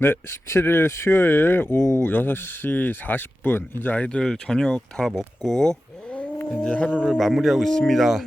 네, 17일 수요일 오후 6시 40분. 이제 아이들 저녁 다 먹고 이제 하루를 마무리하고 있습니다.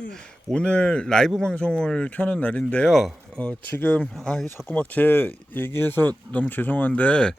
오늘 라이브 방송을 켜는 날인데요. 어, 지금 아, 자꾸 막 제 얘기해서 너무 죄송한데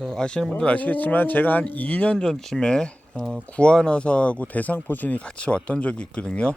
어, 아시는 분들 아시겠지만 제가 한 2년 전쯤에 어, 구안화사하고 대상포진이 같이 왔던 적이 있거든요.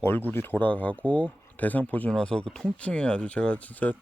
얼굴이 돌아가고 대상포진 와서 그 통증에 아주 제가 진짜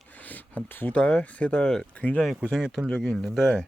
한 두 달, 세 달 굉장히 고생했던 적이 있는데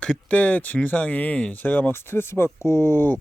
그때 증상이 제가 막 스트레스 받고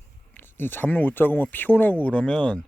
이 잠을 못 자고 막 피곤하고 그러면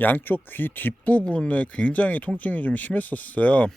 양쪽 귀 뒷부분에 굉장히 통증이 좀 심했었어요.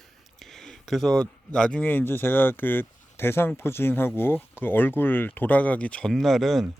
그래서 나중에 이제 제가 그 대상포진하고 그 얼굴 돌아가기 전날은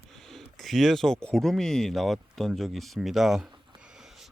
귀에서 고름이 나왔던 적이 있습니다.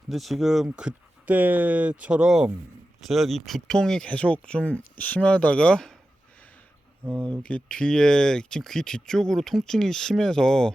근데 지금 그 때처럼 제가 이 두통이 계속 좀 심하다가 어, 여기 뒤에 지금 귀 뒤쪽으로 통증이 심해서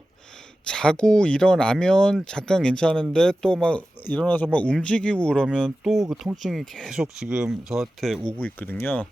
자고 일어나면 잠깐 괜찮은데 또 막 일어나서 막 움직이고 그러면 또 그 통증이 계속 지금 저한테 오고 있거든요.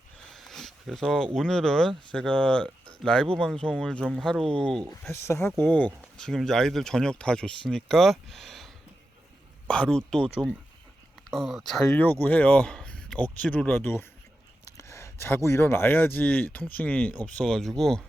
그래서 오늘은 제가 라이브 방송을 좀 하루 패스하고 지금 이제 아이들 저녁 다 줬으니까 하루 또좀 어, 자려고 해요. 억지로라도 자고 일어나야지 통증이 없어가지고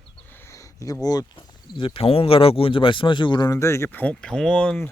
이게 뭐 이제 병원 가라고 이제 말씀하시고 그러는데 이게 병, 병원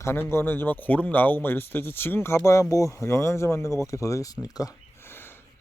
가는 거는 이제 막 고름 나오고 막 이랬을 때지 지금 가봐야 뭐 영양제 맞는 거밖에 더 되겠습니까?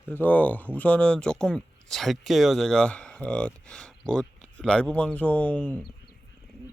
그래서 우선은 조금 잘게요 제가 어, 뭐 라이브 방송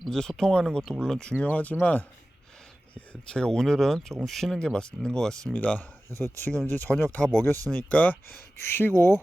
이제 소통하는 것도 물론 중요하지만 제가 오늘은 조금 쉬는 게 맞는 것 같습니다. 그래서 지금 이제 저녁 다 먹였으니까 쉬고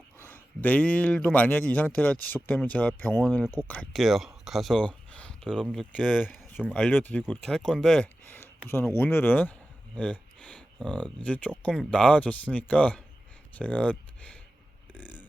내일도 만약에 이 상태가 지속되면 제가 병원을 꼭 갈게요. 가서 또 여러분들께 좀 알려드리고 이렇게 할 건데 우선은 오늘은 예, 어, 이제 조금 나아졌으니까 제가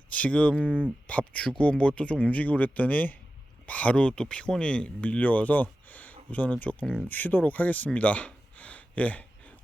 지금 밥 주고 뭐 또 좀 움직이고 그랬더니 바로 또 피곤이 밀려와서 우선은 조금 쉬도록 하겠습니다. 예,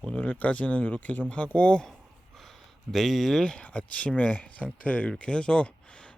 오늘까지는 이렇게 좀 하고 내일 아침에 상태 이렇게 해서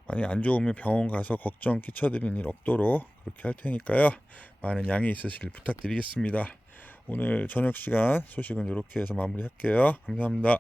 많이 안 좋으면 병원 가서 걱정 끼쳐드리는 일 없도록 그렇게 할 테니까요. 많은 양해 있으시길 부탁드리겠습니다. 오늘 저녁 시간 소식은 이렇게 해서 마무리할게요. 감사합니다.